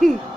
Tudo.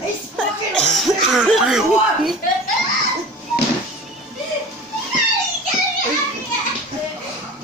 It's fucking what?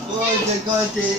Cosa, cose.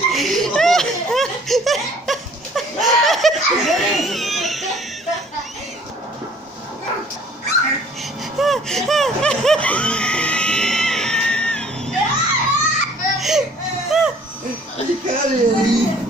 Cari aí.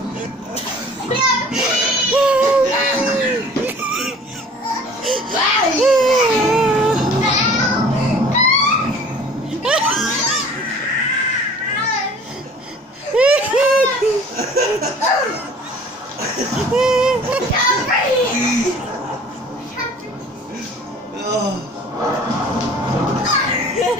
Come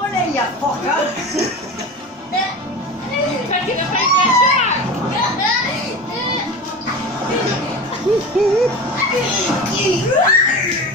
on in!